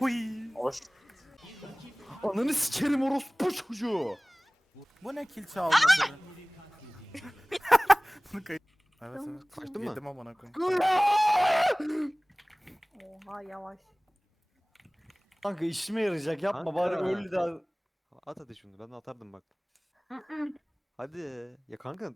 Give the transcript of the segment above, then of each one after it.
Oy. Hoş. Ananı sikerim orospu çocuğu. Bu ne kil çaldı? Bunu Evet evet. Kaçtın mı? Yedim amına koyayım. Oha yavaş. Kanka işime yarayacak yapma Kanka. bari öyle daha. At hadi şunu ben de atardım bak. Hadi. Ya kanka.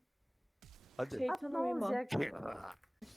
Hadi. Şeytan uyuma. olacak?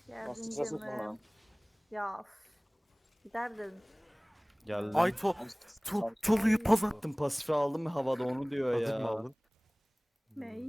Geldin sırası canım. Ya üf. Giderdin. Geldim. Ay to to çoluyu paz attım. Pasifi aldım havada onu diyor Hazır ya. mı aldın? Ney?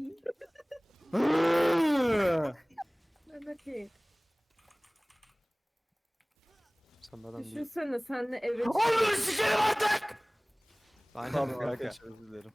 Evet iyi. Sen benden bir... Düşünsene senle eve Ananı sikerim artık. Aynen Tamam kanka. arkadaşlar özür dilerim.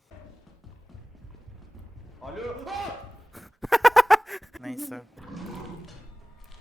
Alo. Neyse.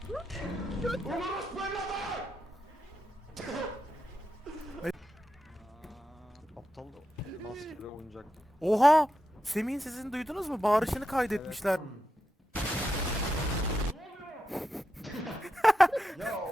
Aptal maskeli oyuncak. Oha! Semih'in sesini duydunuz mu? Bağırışını kaydetmişler.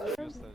Göstereceğim.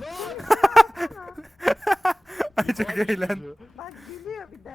Ay çok eğlendim. Bak gülüyor bir de.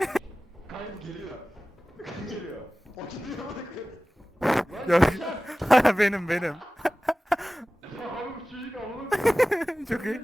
Yok. benim benim. çok iyi.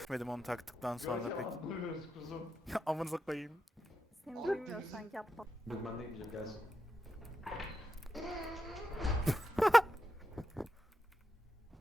Gitmedim onu taktıktan sonra pek. Amınıza koyayım. Seni duymuyorsan yapma. Dur ben de gideceğim gelsin.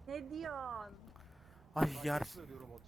Ne diyorsun? Ay yer. Söylüyorum ot.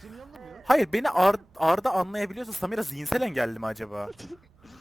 Senin yanında mı ya? Hayır beni Ar Arda anlayabiliyorsa Samira zihinsel engelli mi acaba?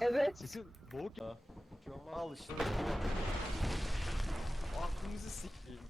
Evet. Sesin boğuk ya. Al işte. Aklımızı sikeyim.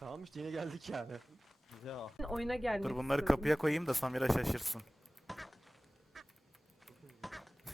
Tamam işte yine geldik yani. Ya. Oyuna gelmek Dur bunları istedim. kapıya koyayım da Samira şaşırsın.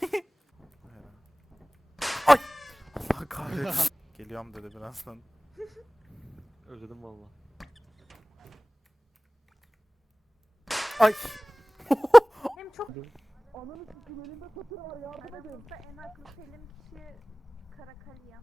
Ay! Allah kahretsin. Geliyorum dedi birazdan. Özledim valla. Ay! Hem çok... Onun için elimde kutu var yardım edin. Aramızda en aklı selim kişi Karakalyan.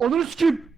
Ananı sikeyim.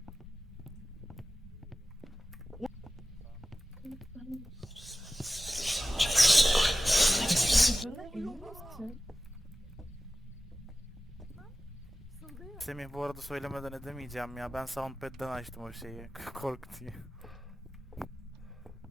Semih bu arada söylemeden edemeyeceğim ya. Ben soundpad'den açtım o şeyi. Kork diye.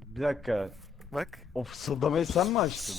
Bir dakika. Bak. O fısıldamayı sen mi açtın?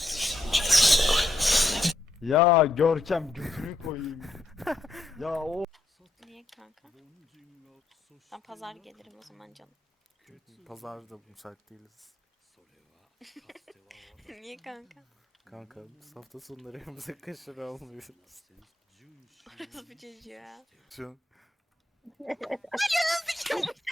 Ya Görkem götünü koyayım. ya o Niye kanka? Ben pazar gelirim o zaman canım. Pazarda müsait değiliz. Niye kanka? Kanka biz hafta sonları evimize kaşar almıyoruz. Orası bu çocuğu ya. Şu an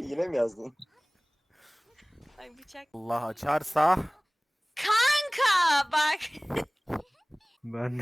Yine mi yazdın? Ay bıçak. Allah açarsa Kanka bak. ben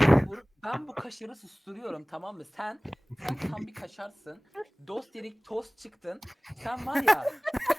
ben bu kaşarı susturuyorum tamam mı? Sen sen tam bir kaşarsın. Dost dedik tost çıktın. Sen var ya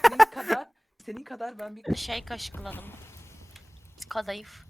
senin kadar senin kadar ben bir Şey kaşıkladım. Kadayıf.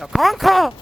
Ya kanka!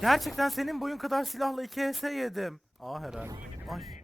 Gerçekten senin boyun kadar silahla 2 HS yedim. Aa herhalde. Ay.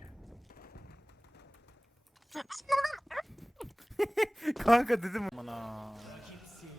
kanka dedim bana.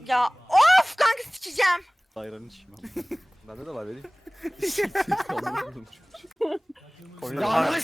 Ya of kanka sıçacağım. ayran içmem. Bende de var ananı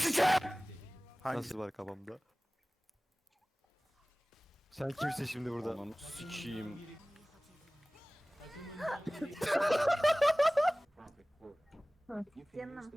Hangi? Nasıl var kafamda? Sen kimsin şimdi burada? Ananı sikeyim. Canım.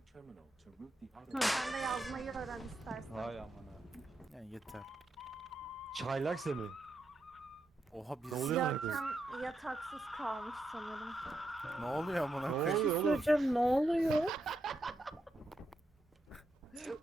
Sen de yazmayı öğren istersen. Hay aman ha. Yani yeter. Çaylak seni. Oha bir Ne oluyor lan? Görkem yataksız kalmış sanırım. Ne oluyor amına Ne koyayım? oluyor oğlum? Hocam ne oluyor?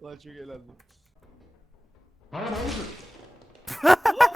Lan çok eğlendim.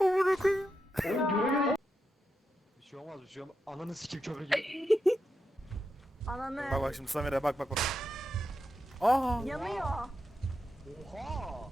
Amına koyayım. Bir şey olmaz bir şey olmaz. Ananı sikeyim köprü gibi. Ananı Bak bak şimdi Samir'e bak bak bak. Aa! yanıyor. Oha!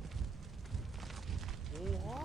Oha!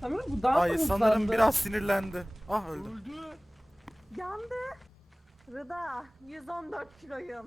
Samir bu daha mı Ay sanırım hızlandı? biraz sinirlendi. Ah öldüm. Öldü. Yandı. Rıda 114 kiloyum.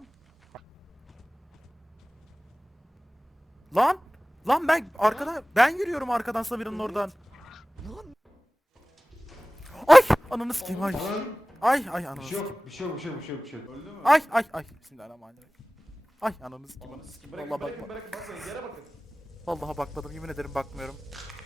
Lan! Lan ben arkada ben yürüyorum arkadan Samir'in oradan. Ay! Ananı sikeyim ay. Ay ay ananı Bir şey sikeyim. yok, bir şey yok, bir şey yok, bir şey yok, bir şey yok. Öldü mü? Ay ay ay. Bismillahirrahmanirrahim. Ay ananı sikeyim. Ananı sikim, Vallahi bırakın, bırakın, bakma. bırakın, bakmayın, yere bakın. Vallahi bakmadım yemin ederim bakmıyorum.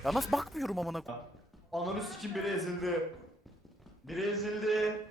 Ya nasıl bakmıyorum amına koyayım. Ananı sikim biri ezildi. Biri ezildi.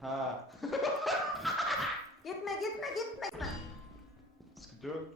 Ha. Gitme gitme gitme. Sıkıntı yok.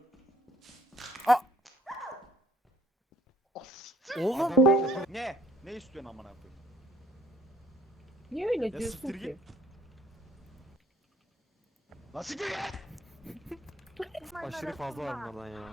Oğlum Ne? Ne istiyorsun amına koyayım? Niye öyle Ya diyorsun siktir ki? git. Lan siktir git! Aşırı fazla var bunlardan ya.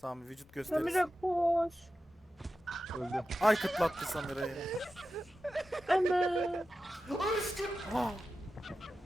Sami vücut gösterisi. Samir'e koş. Öldü. Ay kıtlattı Samir'i. Ama.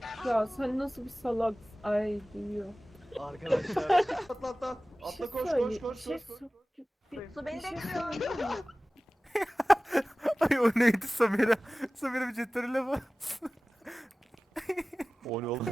Ah, Ya sen nasıl bir salak. Ay duyuyor. Arkadaşlar. atla atla. Bir Atla şey koş söyle- koş koş bir şey koş koş. sor- bir- Su beni şey bekliyor. Ay o neydi Samir'e? Samir'e bir cetverile bak. O ne oğlum?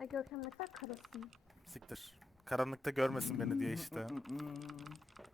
Ay Görkem ne kadar karasın. Siktir. Karanlıkta görmesin beni diye işte.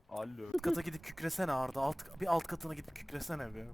Alo. Alt kata gidip kükresene Arda. Alt, bir alt katına gidip kükresene bir.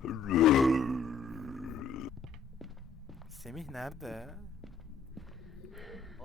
Semih nerede?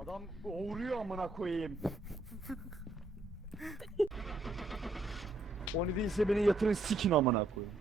Adam oğuruyor amına koyayım. O ne değilse beni yatırın sikin amına koyayım.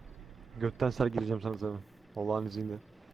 Götten ser gireceğim sana tabii. Allah'ın izniyle.